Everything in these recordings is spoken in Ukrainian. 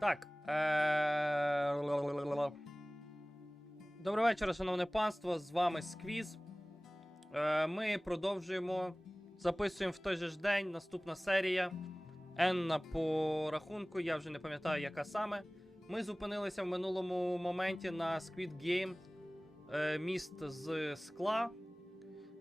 Так. Е... Добрий вечір, шановне панство. З вами Сквіз. Е, Ми продовжуємо. Записуємо в той же ж день. Наступна серія. Енна по рахунку, я вже не пам'ятаю, яка саме. Ми зупинилися в минулому моменті на Squid Game. Е, міст з скла.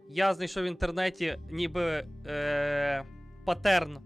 Я знайшов в інтернеті ніби е, патерн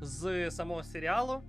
з самого серіалу.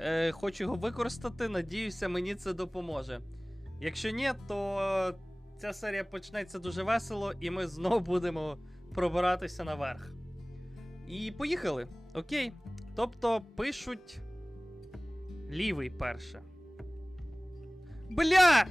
Е, хочу його використати. Надіюся, мені це допоможе. Якщо ні, то ця серія почнеться дуже весело, і ми знову будемо пробиратися наверх. І поїхали. Окей. Тобто пишуть лівий перше. Бля!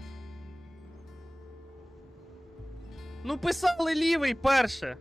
Ну, писали лівий перше.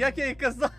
Як я і казав.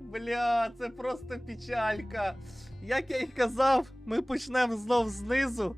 Бля, це просто печалька. Як я і казав, ми почнемо знов знизу.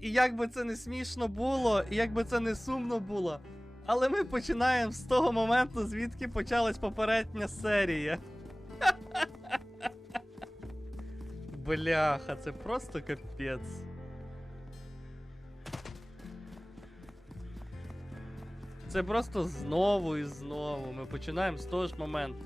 І як би це не смішно було, і як би це не сумно було. Але ми починаємо з того моменту, звідки почалась попередня серія. Бляха, це просто капець. Це просто знову і знову. Ми починаємо з того ж моменту.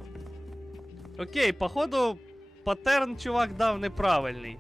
Окей, походу, патерн чувак дав неправильний.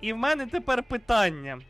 І в мене тепер питання.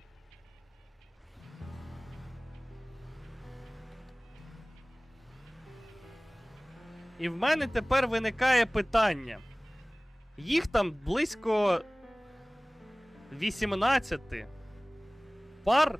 І в мене тепер виникає питання. Їх там близько 18 пар.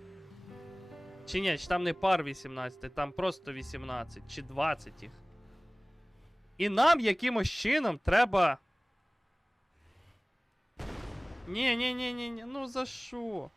Чи ні, чи там не пар 18, там просто 18 чи 20 їх. І нам якимось чином треба. Ні, ні, ні, ні, ні, ну за що?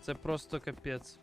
Це просто капець.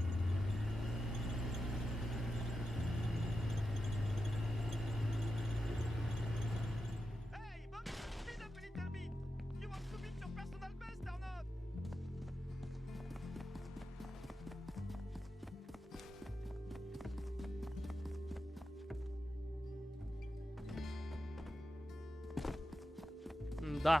Да.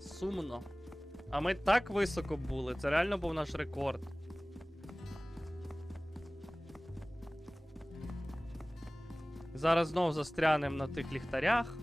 Сумно. А ми так високо були. Це реально був наш рекорд. Зараз знову застрянемо на тих ліхтарях.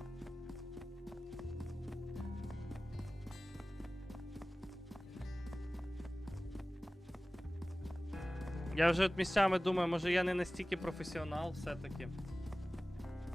Я вже от місцями думаю, може я не настільки професіонал все-таки.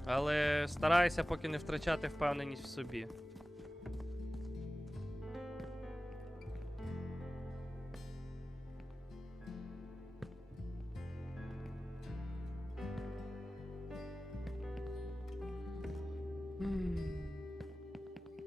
Але стараюся поки не втрачати впевненість в собі.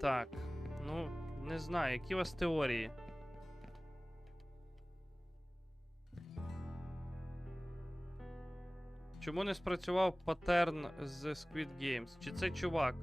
Так, ну, не знаю, які у вас теорії? Чому не спрацював паттерн з Squid Games? Чи це чувак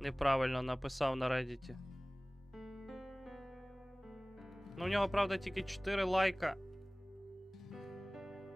неправильно написав на Reddit? Ну, у нього, правда, тільки 4 лайка.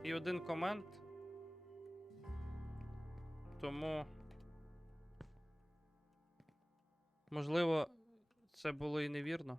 І один комент. Тому. Можливо, це було і невірно.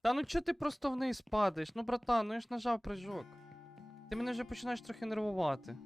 Та ну чого ти просто вниз падаєш? Ну, братан, ну я ж нажав прыжок. Ти мене вже починаєш трохи нервувати.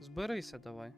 Зберися давай.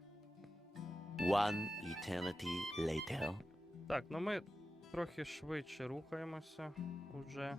One eternity later. Так, ну ми трохи швидше рухаємося уже.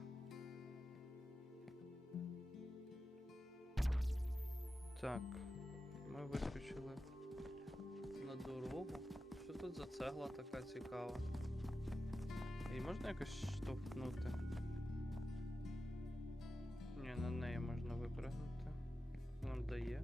Так, ми вискочили на дорогу. Тут за цегла така цікава? Її можна якось штовхнути? Ні, на неї можна випрыгнути. Нам дає.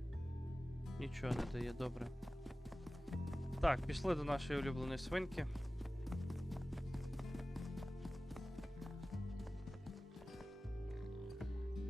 Нічого не дає, добре. Так, пішли до нашої улюбленої свинки.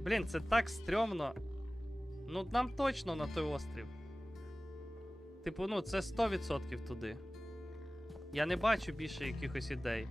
Блін, це так стрьомно. Ну, нам точно на той острів. Типу, ну, це 100% туди. Я не бачу більше якихось ідей.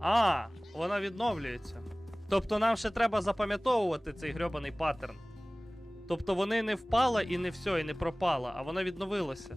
А, вона відновлюється. Тобто нам ще треба запам'ятовувати цей грьобаний паттерн. Тобто вони не впала і не все, і не пропала, а вона відновилася.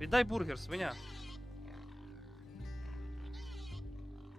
Віддай бургер, свиня.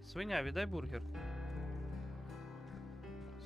Свиня, віддай бургер.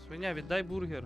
Свиня, віддай бургер.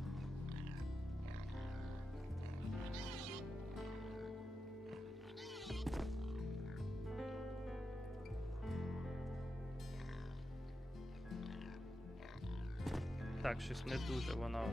Так, щось не дуже вона.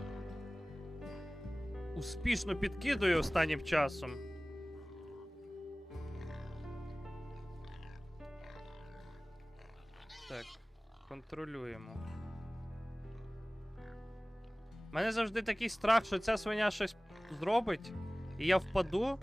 Успішно підкидує останнім часом. Так, контролюємо. У мене завжди такий страх, що ця свиня щось зробить, і я впаду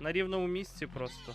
на рівному місці просто.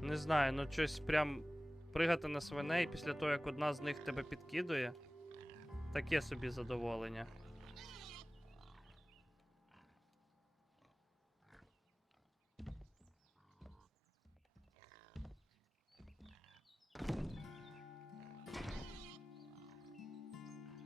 Не знаю, ну щось прям пригати на свиней після того, як одна з них тебе підкидує. Таке собі задоволення.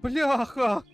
Бляха!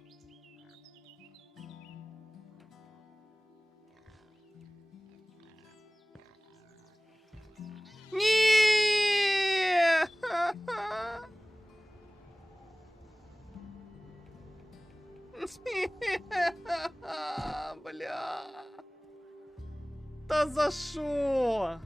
За що?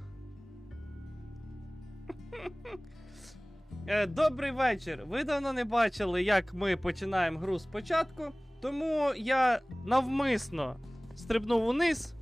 Е, Добрий вечір. Ви давно не бачили, як ми починаємо гру спочатку, тому я навмисно стрибнув униз.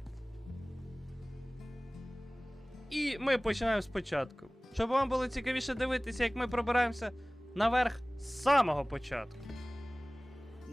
І ми починаємо спочатку. Щоб вам було цікавіше дивитися, як ми пробираємося наверх з самого початку.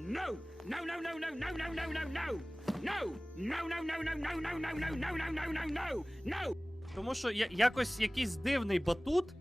No! No, no, no, no, no, no, no, no, no! No! No, no, no, no, no, no, no, no, no, no, no, no, no! No! Тому що якось якийсь дивний батут.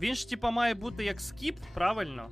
Він ж типа має бути як скіп, правильно?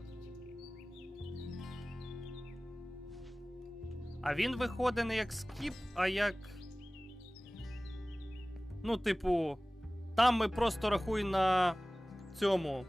А він виходить не як скіп, а як. Ну, типу, там ми просто рахуй на цьому.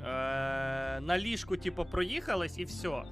Е- на ліжку, типу, проїхались і все.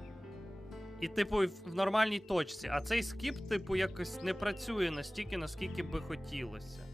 І, типу, в нормальній точці. А цей скіп, типу, якось не працює настільки, наскільки би хотілося.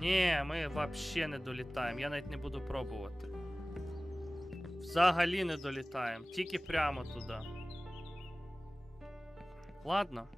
Ні, ми взагалі не долітаємо. Я навіть не буду пробувати. Взагалі не долітаємо. Тільки прямо туди. Ладно.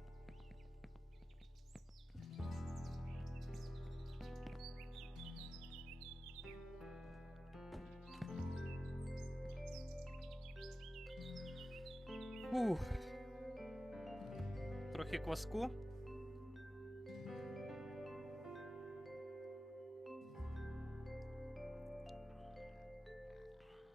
Ух. Трохи кваску.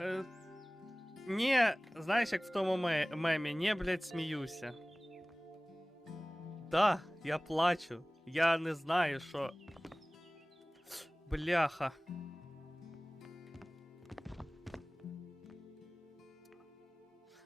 Е, ні, знаєш, як в тому ме- мемі, ні, блядь, сміюся. Да, я плачу. Я не знаю, що. Бляха.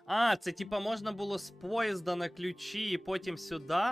А, це типа можна було з поїзда на ключі і потім сюди.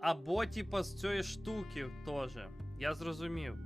Або, типа, з цієї штуки теж. Я зрозумів.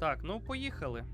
Так, ну поїхали.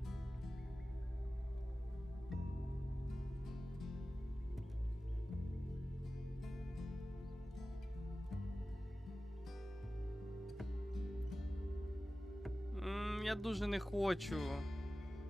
Дуже не хочу.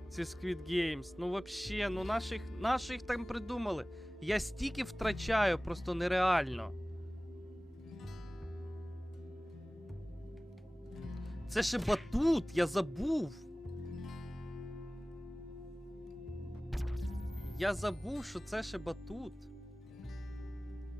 Ці Squid Games. Ну, вообще, ну наших, наших там придумали. Я стільки втрачаю, просто нереально. Це ще батут, я забув. Я забув, що це ще батут.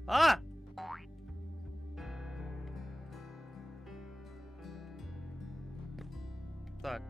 А! Так.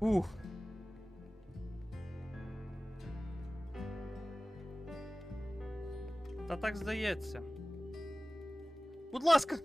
Фух. Та так здається. Будь ласка.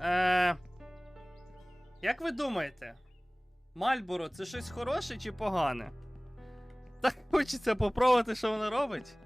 Е, як ви думаєте, Мальборо це щось хороше чи погане? Так хочеться попробувати, що воно робить.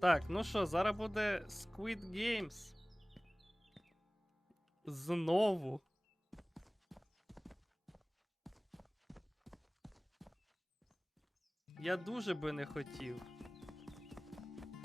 Так, ну що, зараз буде Squid Games. Знову. Я дуже би не хотів.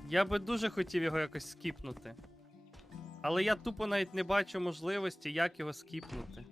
Я би дуже хотів його якось скіпнути. Але я тупо навіть не бачу можливості, як його скіпнути.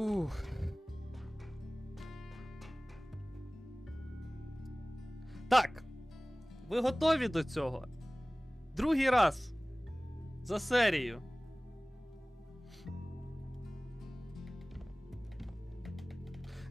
Фух. Так. Ви готові до цього? Другий раз. За серію.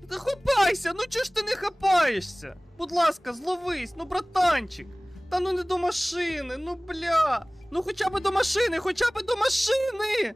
Та хапайся! Ну чого ж ти не хапаєшся? Будь ласка, зловись, ну братанчик. Та ну не до машини, ну бля. Ну хоча б до машини, хоча б до машини.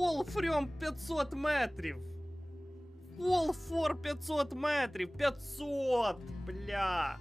Волфрем 500 метрів. Волфор 500 метрів. 500! Бля.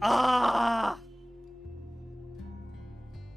А!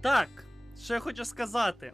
Так, що я хочу сказати.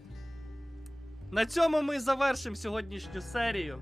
На цьому ми завершимо сьогоднішню серію.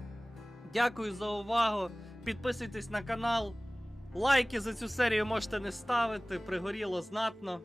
Дякую за увагу. Підписуйтесь на канал. Лайки за цю серію можете не ставити, пригоріло знатно.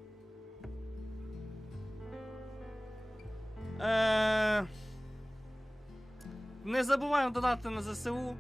Е... Не забуваємо донати на ЗСУ.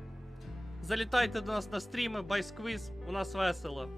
Залітайте до нас на стріми, байсквіз. У нас весело.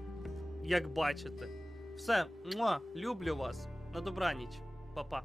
Як бачите. Все, муа, люблю вас. На добраніч. Па-па.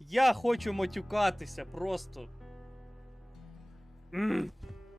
Я хочу матюкатися просто.